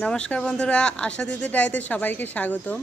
নমস্কার বন্ধুরা, আশা দিদি ডায়েতে সবাইকে স্বাগতম।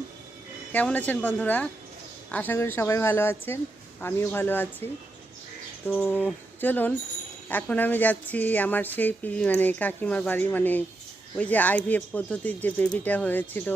কেমন আছেন বন্ধুরা? আশা করি সবাই ভালো আছেন, আমিও ভালো আছি। তো চলুন, এখন আমি যাচ্ছি আমার সেই মানে কাকিমার বাড়ি মানে ওই যে আইভিএফ পদ্ধতির যে বেবিটা হয়েছিল,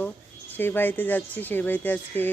সেই বাড়িতে যাচ্ছি। সেই বাড়িতে আজকে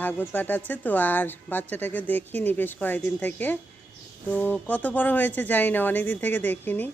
ভাগবত পাঠ আছে, তো আর বাচ্চাটাকে দেখিনি বেশ কয়েকদিন থেকে। তো কত বড় হয়েছে জানি না অনেক দিন থেকে দেখিনি।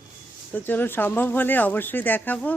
তো চলুন, সম্ভব হলে অবশ্যই দেখাবো।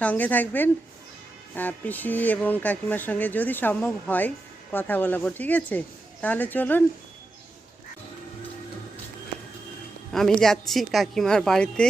সঙ্গে থাকবেন। পিসি এবং কাকিমার সঙ্গে যদি সম্ভব হয় কথা বলাবো, ঠিক আছে? তাহলে চলুন। আমি যাচ্ছি কাকিমার বাড়িতে।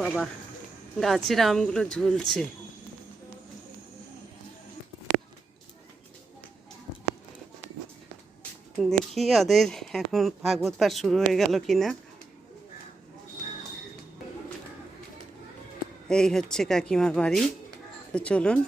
বাবা, গাছের আমগুলো ঝুলছে। দেখি ওদের এখন ভাগবত পাঠ শুরু হয়ে গেল কিনা। এই হচ্ছে কাকিমার বাড়ি। তো চলুন,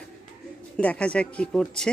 দেখা যাক কি করছে।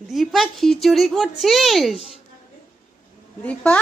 দীপা, খিচুড়ি করছিস? দীপা,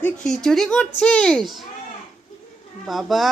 তুই খিচুড়ি করছিস? বাবা,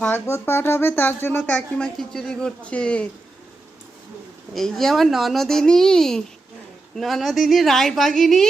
ভাগবত পাঠ হবে, তার জন্য কাকিমা খিচুড়ি করছে। এই যে আমার ননদিনী ননদিনী রায়বাগিনী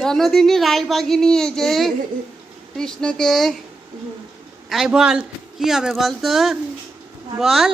ননদিনী রায়বাগিনী এই যে কৃষ্ণকে? আই বল কি হবে বল তো? বল।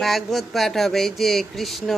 ভাগবত পাঠ হবে। এই যে কৃষ্ণ।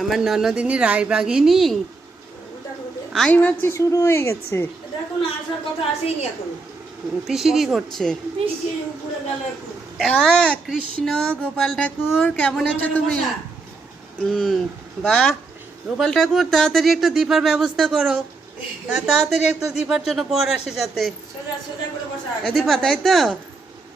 আমার ননদিনী রায়বাগিনী। আমি ভাবছি শুরু হয়ে গেছে। এখন আসার কথা আসেনি এখন। পিসি কি করছে? হ্যাঁ কৃষ্ণ গোপাল ঠাকুর কেমন আছো তুমি? হুম বাহ। গোপাল ঠাকুর তাড়াতাড়ি একটা দীপার ব্যবস্থা করো। তাড়াতাড়ি একটা দীপার জন্য বর আসে যাতে। সোজা সোজা করে বসা। এ দীপা তাই তো?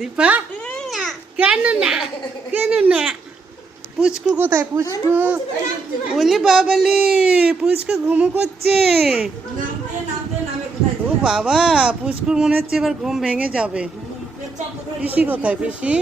দীপা? কেন না? কেন না? পুচকু কোথায়? পুচকু? বলি বাবালি পুচকু ঘুমো করছে। নামতে নামতে নামে কোথায় ও বাবা পুচকুর মনে হচ্ছে এবার ঘুম ভেঙে যাবে। পিসি কোথায় পিসি।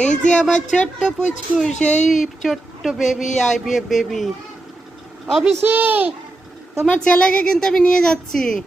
এই যে আমার ছোট্ট পুচকু সেই ছোট্ট বেবি আইবিএফ বেবি। অফিসে? তোমার ছেলেকে কিন্তু আমি নিয়ে যাচ্ছি।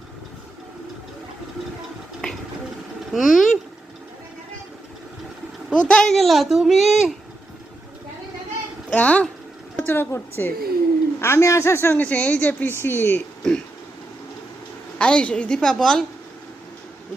হুম? কোথায় গেলা তুমি? হ্যাঁ? করছে। আমি আসার সঙ্গে সঙ্গে, এই যে পিসি। আরে, দীপা, বল।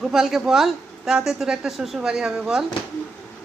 গোপালকে বল। তাতে তোর একটা শ্বশুর বাড়ি হবে, বল।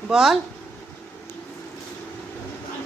বল।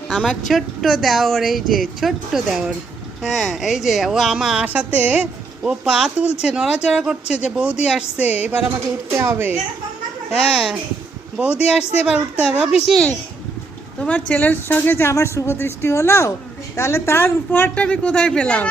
আমার ছোট্ট দেওর, এই যে ছোট্ট দেওর। হ্যাঁ এই যে ও আমার আশাতে ও পা তুলছে নড়াচড়া করছে যে বৌদি আসছে এবার আমাকে উঠতে হবে। হ্যাঁ বৌদি আসছে এবার উঠতে হবে। অফিসি তোমার ছেলের সঙ্গে যে আমার শুভ দৃষ্টি হলো তাহলে তার উপহারটা আমি কোথায় পেলাম?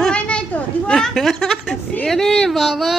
হয় এরে বাবা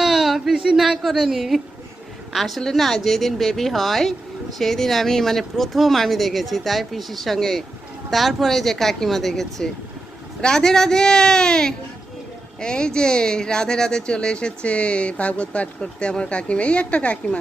পিসি না করেনি আসলে না যেদিন বেবি হয় সেই দিন আমি মানে প্রথম আমি দেখেছি তাই পিসির সঙ্গে। তারপরে যে কাকিমা দেখেছে। রাধে রাধে এই যে রাধে রাধে চলে এসেছে ভাগবত পাঠ করতে আমার কাকিমা এই একটা কাকিমা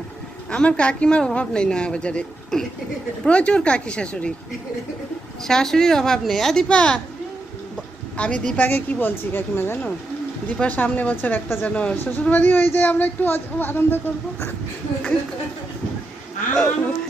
আমার কাকিমার অভাব নেই নয়া বাজারে প্রচুর কাকি শাশুড়ি শাশুড়ির অভাব নেই আ দীপা আমি দীপাকে কি বলছি কাকিমা জানো দীপার সামনে বছর একটা যেন শ্বশুরবাড়ি হয়ে যায় আমরা একটু আনন্দ করব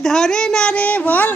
ধরে না রে বল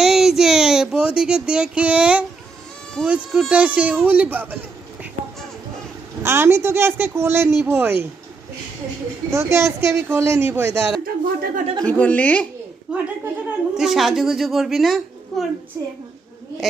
এই যে বৌদিকে দেখে পুচকুটা সে উলি বাবালে। আমি তোকে আজকে কোলে নিবই। তোকে আজকে আমি কোলে নিবই দাঁড়া। কি বললি? ঘটা তুই সাজুগুজু করবি না?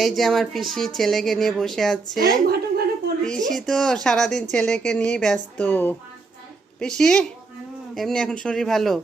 এই যে আমার পিসি ছেলেকে নিয়ে বসে আছে। পিসি তো সারাদিন ছেলেকে নিয়ে ব্যস্ত। পিসি এমনি এখন শরীর ভালো?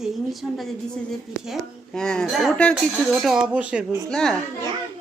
যে ইংলিশনটা যে দিছে যে পিঠে হ্যাঁ ওটার কিছু ওটা অবশ্যই বুঝলা?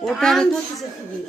ওটার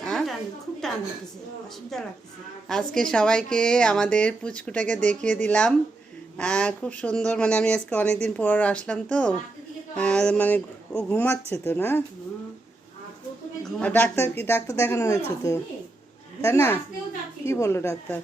হ্যাঁ? খুব টান হতেছে অসুবিধা লাগতেছে। আজকে সবাইকে আমাদের পুচকুটাকে দেখিয়ে দিলাম। খুব সুন্দর মানে আমি আজকে অনেকদিন পর আসলাম তো। মানে ও ঘুমাচ্ছে তো না? ডাক্তার কি ডাক্তার দেখানো হয়েছে তো? তাই না? কি বলল ডাক্তার?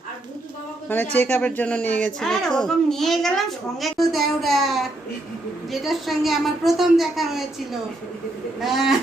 মানে চেক আপের জন্য নিয়ে গেছিল তো? নিয়ে গেলাম সঙ্গে তো দেওরা যেটার সঙ্গে আমার প্রথম দেখা হয়েছিল। হ্যাঁ,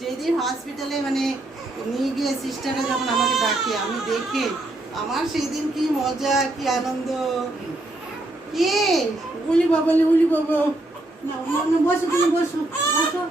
যেদিন হসপিটালে মানে নিয়ে গিয়ে সিস্টাররা যখন আমাকে ডাকে আমি দেখে আমার সেই দিন কি মজা কি আনন্দ। কে? উলি বাবা উলি বাবা। না বসো তুমি বসো বসো।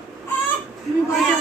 তুমি বসো।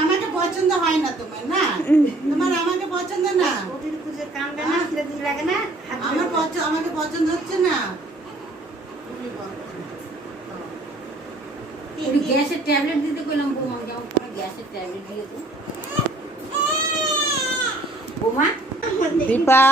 আমাকে পছন্দ হয় না তোমার না? তোমার আমাকে পছন্দ না? ওদের পুজোর কামটা না ফিরে দিন লাগে না? হাত ধরে আমার আমাকে পছন্দ হচ্ছে না? গ্যাসের ট্যাবলেট দিতে কইলাম বৌমাকে আমার গ্যাসের ট্যাবলেট দিয়ে তো বৌমা? দীপা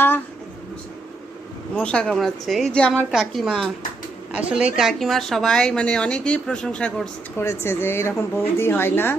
মশা কামড়াচ্ছে। এই যে আমার কাকিমা। আসলে এই কাকিমার সবাই মানে অনেকেই প্রশংসা কর- করেছে যে এরকম বৌদি হয় না।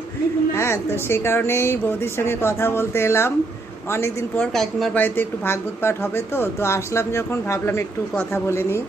হ্যাঁ তো সেই কারণেই বৌদির সঙ্গে কথা বলতে এলাম। অনেকদিন পর কাকিমার বাড়িতে একটু ভাগবত পাঠ হবে তো তো আসলাম যখন ভাবলাম একটু কথা বলে নিই।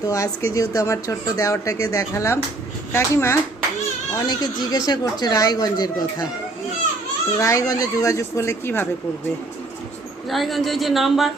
তো আজকে যেহেতু আমার ছোট্ট দেওয়ারটাকে দেখালাম। কাকিমা অনেকে জিজ্ঞাসা করছে রায়গঞ্জের কথা। তো রায়গঞ্জে যোগাযোগ করলে কীভাবে করবে? রায়গঞ্জ ওই যে নাম্বার।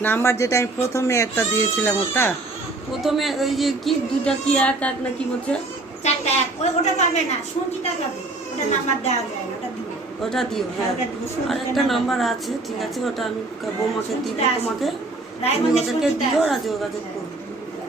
নাম্বার যেটা আমি প্রথমে একটা দিয়েছিলাম ওটা। প্রথমে ওই যে কি দুটা কি এক এক না কি বলছে? চারটা এক। ওই ওটা পাবে না সঞ্চিতা পাবে? ওটা নাম্বার দেওয়া যায় ওটা দিবে ওটা দিও হ্যাঁ। ওটা দিও, সঞ্চিতা আর একটা নাম্বার। আছে ঠিক আছে ওটা আমি বৌমাকে দিব তোমাকে। ওদেরকে দিও। যোগাযোগ করো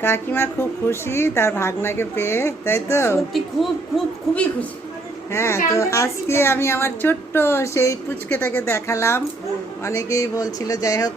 কাকিমা খুব খুশি তার ভাগনাকে পেয়ে তাই তো? সত্যি খুব খুব খুবই খুশি। হ্যাঁ তো আজকে আমি আমার ছোট্ট সেই পুচকেটাকে দেখালাম। অনেকেই বলছিল যাই হোক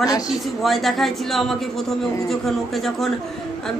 অনেক কিছু ভয় দেখাইছিল আমাকে প্রথমে ও যখন ওকে যখন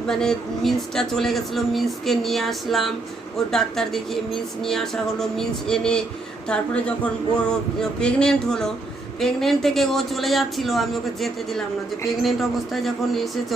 মানে মিন্সটা চলে গেছিল মিন্সকে নিয়ে আসলাম। ওর ডাক্তার দেখিয়ে মিন্স নিয়ে আসা হলো মিন্স এনে তারপরে যখন ওর প্রেগনেন্ট হলো প্রেগনেন্ট থেকে ও চলে যাচ্ছিল আমি ওকে যেতে দিলাম না। যে প্রেগনেন্ট অবস্থায় যখন এসেছ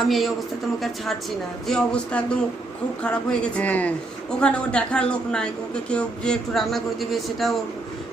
আমি এই অবস্থায় তোমাকে আর ছাড়ছি না। যে অবস্থা একদম খুব খারাপ হয়ে গেছে হ্যাঁ। ওখানে ও দেখার লোক নাই ওকে কেউ যে একটু রান্না করে দিবে সেটাও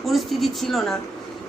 পরিস্থিতি ছিল না।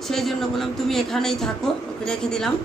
সেই জন্য বললাম তুমি এখানেই থাকো। ওকে রেখে দিলাম।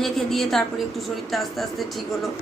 রেখে দিয়ে তারপরে একটু শরীরটা আস্তে আস্তে ঠিক হলো।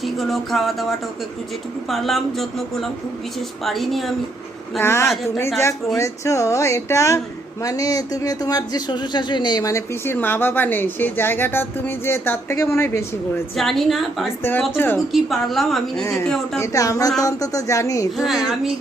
ঠিক হলো খাওয়া দাওয়াটা ওকে একটু যেটুকু পারলাম যত্ন করলাম। খুব বিশেষ পারিনি আমি। না তুমি যা করি। করেছ এটা মানে তুমি তোমার যে শ্বশুর শাশুড়ি নেই মানে পিসির মা বাবা নেই সেই জায়গাটা তুমি যে তার থেকে মনে হয় বেশি করেছ। জানি না বুঝতে পারছ? কি পারলাম আমি নিজেকে হ্যাঁ, ওটা এটা আমরা তো অন্তত জানি। হ্যাঁ আমি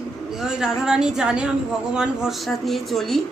ওই রাধারানী জানে আমি ভগবান ভরসা নিয়ে চলি।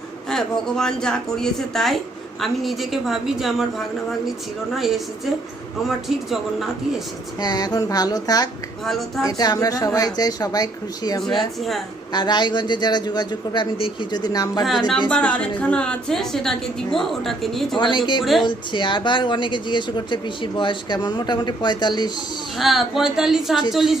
হ্যাঁ ভগবান যা করিয়েছে তাই। আমি নিজেকে ভাবি যে আমার ভাগনা ভাগ্নি ছিল না এসেছে। আমার ঠিক জগন্নাথই এসেছে। হ্যাঁ এখন ভালো থাক। ভালো থাক এটা আমরা সবাই হ্যাঁ, চাই সবাই খুশি আমরা। হ্যাঁ। আর রায়গঞ্জে যারা যোগাযোগ করবে আমি দেখি যদি নাম্বার হ্যাঁ যদি নাম্বার আরেকখানা আছে সেটাকে দিব ওটাকে নিয়ে যোগাযোগ অনেকেই বলছে আবার অনেকে জিজ্ঞেস করছে পিসির বয়স কেমন? মোটামুটি পঁয়তাল্লিশ হ্যাঁ পঁয়তাল্লিশ সাতচল্লিশ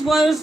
বয়স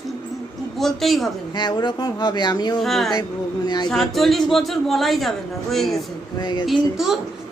বলতেই হবে না হ্যাঁ ওরকম হবে আমিও হ্যাঁ। ওটাই মানে সাতচল্লিশ। বছর বলাই যাবে না হয়ে গেছে হয়ে গেছে। কিন্তু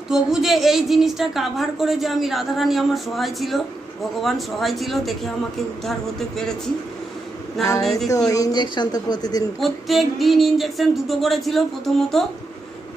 তবু যে এই জিনিসটা কাভার করে যে আমি রাধারানী আমার সহায় ছিল ভগবান সহায় ছিল দেখে আমাকে উদ্ধার হতে পেরেছি আর নাহলে এই যে তো ইঞ্জেকশন তো প্রতিদিন প্রত্যেক দিন ইঞ্জেকশন দুটো করে ছিল প্রথমত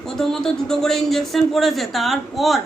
প্রথমত দুটো করে ইঞ্জেকশন পড়েছে তারপর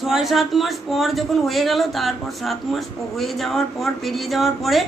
ছয় সাত মাস পর যখন হয়ে গেল তারপর সাত মাস হয়ে যাওয়ার পর পেরিয়ে যাওয়ার পরে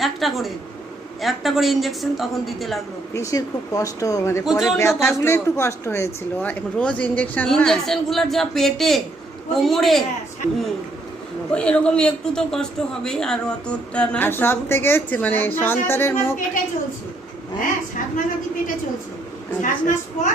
একটা করে একটা করে ইঞ্জেকশন তখন দিতে লাগল। পিসির খুব কষ্ট? মানে পরে ব্যথাগুলো একটু কষ্ট হয়েছিল। এখন রোজ ইঞ্জেকশন না ইঞ্জেকশনগুলার যা পেটে কোমরে ওই এরকম একটু তো কষ্ট হবে আর অতটা না আর সব থেকে মানে সন্তানের মুখ পেটে চলছে। হ্যাঁ সাত মাস অব্দি পেটে চলছে। সাত মাস পর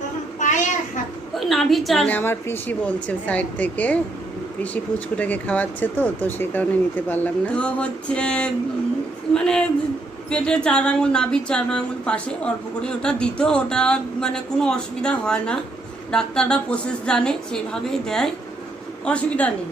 তখন পায়ে আর হাত ওই নাভির চাল। মানে আমার পিসি বলছে সাইড থেকে পিসি পুচকুটাকে খাওয়াচ্ছে তো তো সেই কারণে নিতে পারলাম না। তো হচ্ছে মানে পেটে চার আঙুল নাভির চার আঙুল পাশে অল্প করে ওটা দিত ওটা মানে কোনো অসুবিধা হয় না। ডাক্তাররা প্রসেস জানে সেইভাবেই দেয়। অসুবিধা নেই।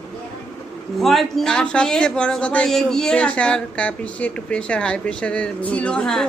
ভয় না সবচেয়ে বড় কথা এগিয়ে একটা- হাই প্রেশারের ছিল হ্যাঁ।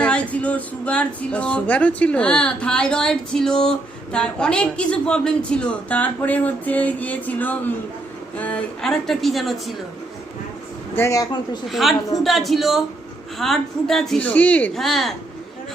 হাই ছিল সুগার ছিল সুগারও ছিল? হ্যাঁ থাইরয়েড ছিল তার অনেক কিছু প্রবলেম ছিল। তারপরে হচ্ছে ইয়ে ছিল আরেকটা কি যেন ছিল? দেখ এখন তো হার্ট ফুটা ছিল। হার্ট ফুটা ছিল হ্যাঁ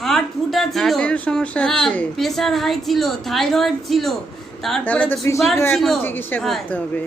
হার্ট ফুটা ছিল সমস্যা হ্যাঁ আছে? প্রেসার হাই ছিল থাইরয়েড ছিল তারপরে তো সুগার ছিল চিকিৎসা হ্যাঁ। করতে হবে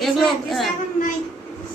এগুলো।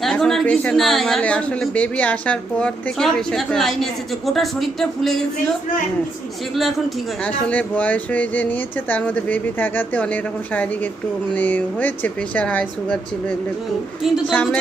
এখন প্রেশার নর্মালে আসলে বেবি আসার পর থেকে প্রেশারটা লাইনে এসেছে গোটা শরীরটা ফুলে গেছিল। এগুলো এখন কিছু নেই। সেগুলো এখন ঠিক হয়েছে আসলে বয়স হয়ে যে নিয়েছে তার মধ্যে বেবি থাকাতে অনেক রকম শারীরিক একটু মানে হয়েছে। প্রেশার হাই সুগার ছিল এগুলো একটু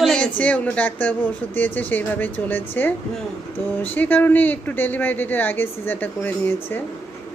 নিয়েছে। ওগুলো ডাক্তারবাবু ওষুধ দিয়েছে সেইভাবেই চলেছে। তো সেই কারণে একটু ডেলিভারি ডেটের আগে সিজারটা করে নিয়েছে।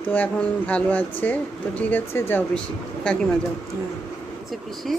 তো এখন ভালো আছে। তো ঠিক আছে যাও পিসি। কাকিমা যাও। আচ্ছা পিসি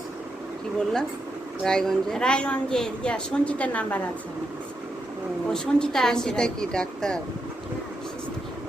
কি বললাম রায়গঞ্জে? রায়গঞ্জের ইয়া সঞ্চিতার নাম্বার আছে ও সঞ্চিতা সঞ্চিতা কি ডাক্তার?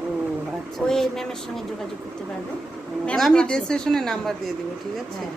ও আচ্ছা ওই ম্যামের সঙ্গে যোগাযোগ করতে পারবে। আমি ডেসক্রিপশনে নাম্বার দিয়ে দিব ঠিক আছে? হ্যাঁ।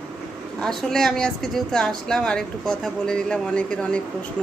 আসলে আমি আজকে যেহেতু আসলাম আর একটু কথা বলে নিলাম অনেকের অনেক প্রশ্ন।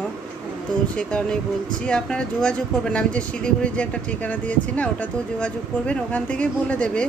তো সে কারণেই বলছি আপনারা যোগাযোগ করবেন। আমি যে শিলিগুড়ির যে একটা ঠিকানা দিয়েছি না ওটাতেও যোগাযোগ করবেন। ওখান থেকেই বলে দেবে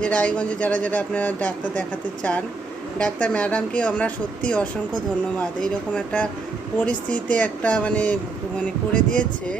যে রায়গঞ্জে যারা যারা আপনারা ডাক্তার দেখাতে চান ডাক্তার ম্যাডামকে আমরা সত্যি অসংখ্য ধন্যবাদ। এইরকম একটা পরিস্থিতিতে একটা মানে মানে করে দিয়েছে।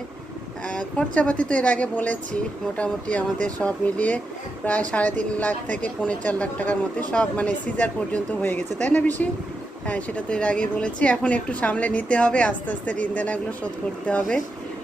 খরচাপাতি তো এর আগে বলেছি, মোটামুটি আমাদের সব মিলিয়ে প্রায় সাড়ে তিন লাখ থেকে পৌনে চার লাখ টাকার মধ্যে সব মানে সিজার পর্যন্ত হয়ে গেছে, তাই না বেশি হ্যাঁ সেটা তো এর আগেই বলেছি। এখন একটু সামলে নিতে হবে, আস্তে আস্তে ঋণ দেনাগুলো শোধ করতে হবে।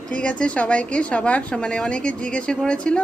ঠিক আছে, সবাইকে সবার মানে অনেকে জিজ্ঞেসে করেছিল,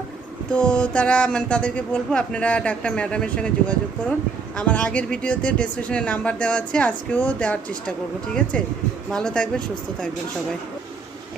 তো তারা মানে তাদেরকে বলব, আপনারা ডাক্তার ম্যাডামের সঙ্গে যোগাযোগ করুন। আমার আগের ভিডিওতে ডেসক্রিপশনে নাম্বার দেওয়া আছে, আজকেও দেওয়ার চেষ্টা করব, ঠিক আছে? ভালো থাকবেন, সুস্থ থাকবেন সবাই।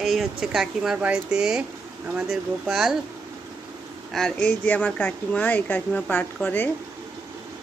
এই হচ্ছে কাকিমার বাড়িতে আমাদের গোপাল। আর এই যে আমার কাকিমা, এই কাকিমা পাঠ করে।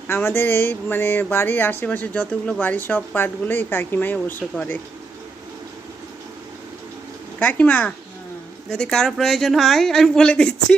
আমাদের এই মানে বাড়ির আশেপাশে যতগুলো বাড়ি সব পাঠগুলো এই কাকিমাই অবশ্য করে। কাকিমা, যদি কারও প্রয়োজন হয়, আমি বলে দিচ্ছি।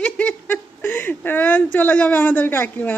চলে যাবে আমাদের কাকিমা।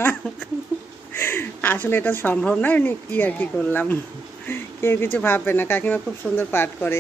আসলে এটা সম্ভব নয় উনি কি আর কি করলাম? কেউ কিছু ভাববে না কাকিমা খুব সুন্দর পাঠ করে।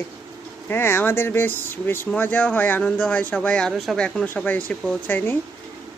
হ্যাঁ আমাদের বেশ বেশ মজাও হয় আনন্দ হয় সবাই আরও সব এখনও সবাই এসে পৌঁছায়নি।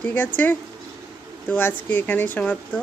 ঠিক আছে? তো আজকে এখানেই সমাপ্ত।